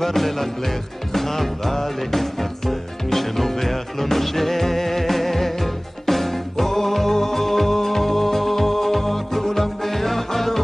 מלכלך, חבל להסתכסך, מי שנובח לא נושך. או, כולם ביחד או,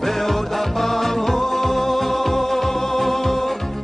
ועוד הפעם או,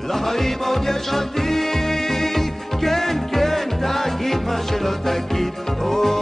לחיים עוד יש עתיד, כן, כן, תגיד מה שלא תגיד, או,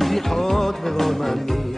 بیخواد نگاه من می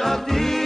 לחיים עוד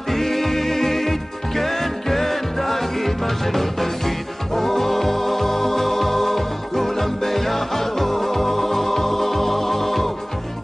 עתיד, כן, כן, תגיד מה שלא תגיד, או, כולם ביחד או,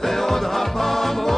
ועוד הפעם או,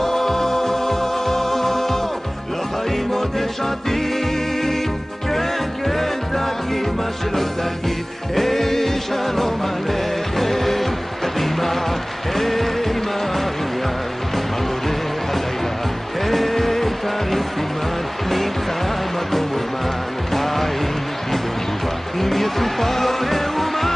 לחיים עוד יש עתיד, כן, כן, תגיד מה שלא תגיד, היי, שלום עליכם, קדימה, היי,